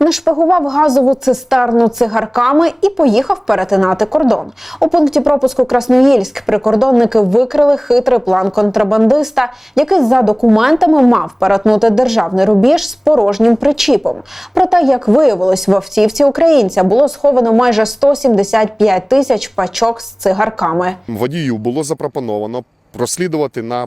нашпигував газову цистерну цигарками і поїхав перетинати кордон. У пункті пропуску Красноїльськ прикордонники викрили хитрий план контрабандиста, який за документами мав перетнути державний рубіж з порожнім причіпом. Проте, як виявилось, в автівці українця було сховано майже 175 тисяч пачок з цигарками. Водію було запропоновано прослідувати на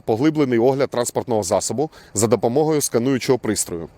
поглиблений огляд транспортного засобу за допомогою скануючого пристрою.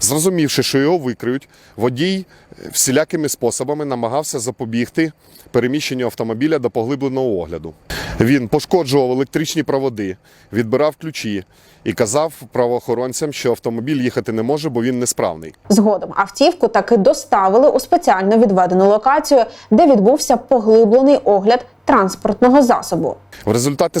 Зрозумівши, що його викриють, водій е, всілякими способами намагався запобігти переміщенню автомобіля до поглибленого огляду. Він пошкоджував електричні проводи, відбирав ключі і казав правоохоронцям, що автомобіль їхати не може, бо він несправний. Згодом автівку таки доставили у спеціально відведену локацію, де відбувся поглиблений огляд транспортного засобу. В результаті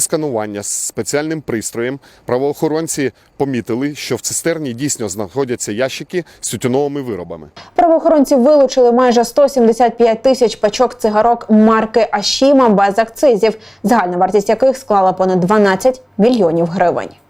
сканування з спеціальним пристроєм правоохоронці помітили, що в цистерні дійсно знаходяться ящики з тютюновими виробами. Правоохоронці вилучили майже 175 тисяч пачок цигарок марки Ашіма без акцизів, загальна вартість яких склала понад 12 мільйонів гривень.